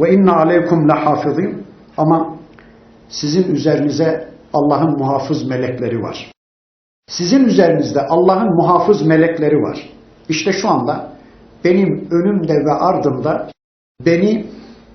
Ve inna aleykum lahafizin. Ama sizin üzerinize Allah'ın muhafız melekleri var. Sizin üzerinizde Allah'ın muhafız melekleri var. İşte şu anda benim önümde ve ardımda beni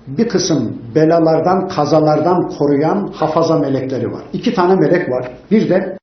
bir kısım belalardan, kazalardan koruyan hafaza melekleri var. İki tane melek var. Bir de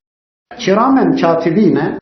kiramen katibine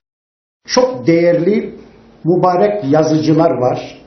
çok değerli mübarek yazıcılar var.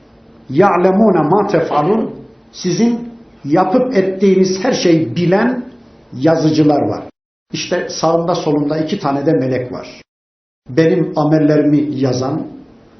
Ya'lemune ma tef'alun sizin yapıp ettiğiniz her şeyi bilen yazıcılar var. İşte sağında solunda iki tane de melek var. Benim amellerimi yazan,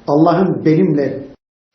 Allah'ın benimle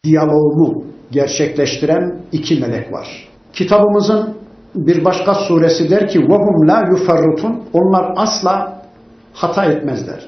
diyaloğumu gerçekleştiren iki melek var. Kitabımızın bir başka suresi der ki وَهُمْ لَا يُفَرُّتُونَ Onlar asla hata etmezler.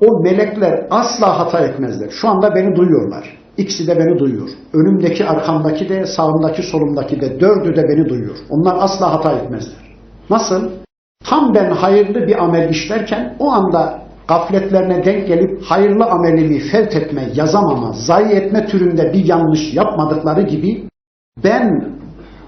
O melekler asla hata etmezler. Şu anda beni duyuyorlar. İkisi de beni duyuyor. Önümdeki, arkamdaki de, sağımdaki, solumdaki de, dördü de beni duyuyor. Onlar asla hata etmezler. Nasıl? Tam ben hayırlı bir amel işlerken o anda gafletlerine denk gelip hayırlı amelimi fevt etme, yazamama, zayi etme türünde bir yanlış yapmadıkları gibi ben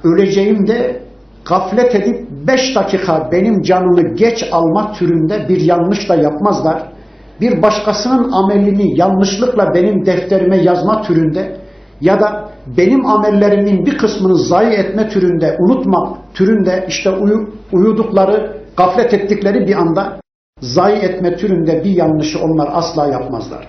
öleceğimde gaflet edip beş dakika benim canımı geç almak türünde bir yanlış da yapmazlar Bir başkasının amelini yanlışlıkla benim defterime yazma türünde ya da benim amellerimin bir kısmını zayi etme türünde, unutmak türünde işte uyu, uyudukları, gaflet ettikleri bir anda zayi etme türünde bir yanlışı onlar asla yapmazlar.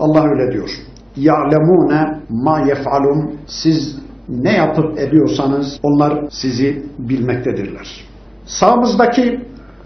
Allah öyle diyor. يَعْلَمُونَ ma يَفْعَلُونَ Siz ne yapıp ediyorsanız onlar sizi bilmektedirler. Sağımızdaki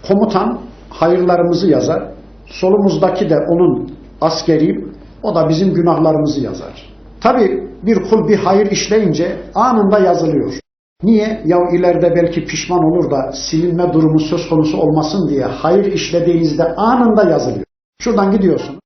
komutan hayırlarımızı yazar. Solumuzdaki de onun askeri, o da bizim günahlarımızı yazar. Tabi bir kul bir hayır işleyince anında yazılıyor. Niye? Ya ileride belki pişman olur da silinme durumu söz konusu olmasın diye hayır işlediğinizde anında yazılıyor. Şuradan gidiyorsun.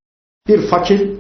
Bir fakir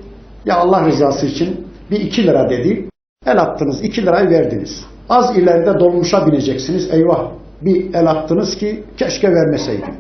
ya Allah rızası için bir iki lira dedi. El attınız iki lirayı verdiniz. Az ileride dolmuşa bineceksiniz. Eyvah bir el attınız ki keşke vermeseydim.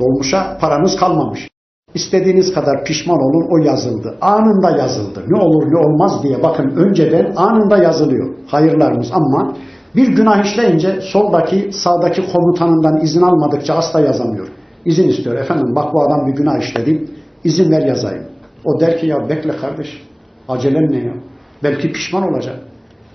Dolmuşa paranız kalmamış. İstediğiniz kadar pişman olun o yazıldı. Anında yazıldı. Ne olur ne olmaz diye bakın önceden anında yazılıyor hayırlarımız ama bir günah işleyince soldaki sağdaki komutanından izin almadıkça asla yazamıyor. İzin istiyor. Efendim bak bu adam bir günah işledi. izin ver yazayım. O der ki ya bekle kardeş. Acelem ne ya? Belki pişman olacak.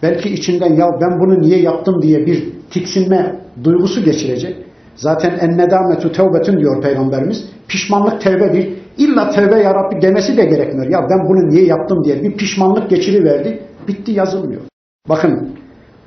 Belki içinden ya ben bunu niye yaptım diye bir tiksinme duygusu geçirecek. Zaten en nedametu tevbetün diyor Peygamberimiz. Pişmanlık tevbedir. İlla tevbe ya Rabbi demesi de gerekmiyor. Ya ben bunu niye yaptım diye bir pişmanlık geçiriverdi. Bitti yazılmıyor. Bakın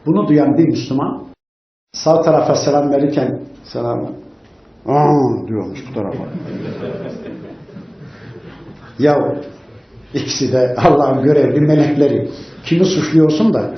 bunu duyan bir Müslüman sağ tarafa selam verirken selam Aa diyormuş bu tarafa. ya ikisi de Allah'ın görevli melekleri. Kimi suçluyorsun da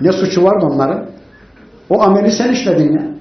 ne suçu var onların? O ameli sen işledin ya.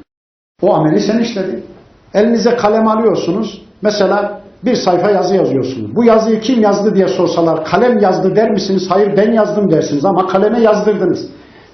O ameli sen işledin. Elinize kalem alıyorsunuz. Mesela bir sayfa yazı yazıyorsunuz. Bu yazıyı kim yazdı diye sorsalar kalem yazdı der misiniz? Hayır ben yazdım dersiniz ama kaleme yazdırdınız.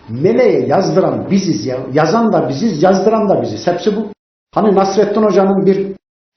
Meleğe yazdıran biziz ya. Yazan da biziz, yazdıran da biziz. Hepsi bu. Hani Nasrettin Hoca'nın bir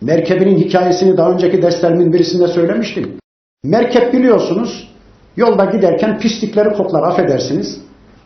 merkebinin hikayesini daha önceki derslerimin birisinde söylemiştim. Merkep biliyorsunuz yolda giderken pislikleri koklar affedersiniz.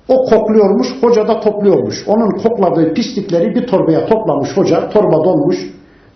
O kokluyormuş, hoca da topluyormuş. Onun kokladığı pislikleri bir torbaya toplamış hoca, torba dolmuş.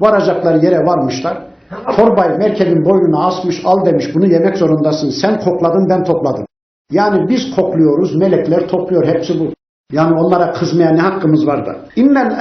Varacakları yere varmışlar. Torbayı merkebin boynuna asmış, al demiş bunu yemek zorundasın. Sen kokladın, ben topladım. Yani biz kokluyoruz, melekler topluyor, hepsi bu. Yani onlara kızmaya ne hakkımız var da. İnnel